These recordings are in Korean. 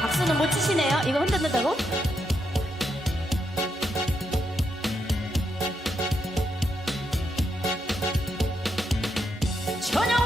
박수는 못 치시네요. 이거 흔든다고? 저녁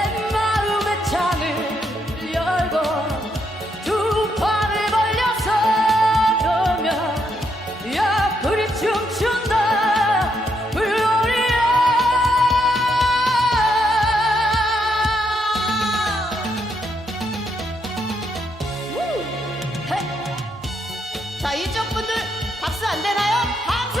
자, 이쪽 분들 박수 안 되나요? 박수!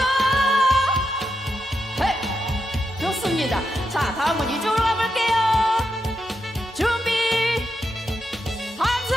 네, 좋습니다. 자, 다음은 이쪽으로 가볼게요. 준비, 박수!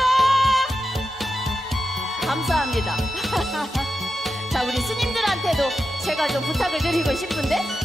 감사합니다. 자, 우리 스님들한테도 제가 좀 부탁을 드리고 싶은데.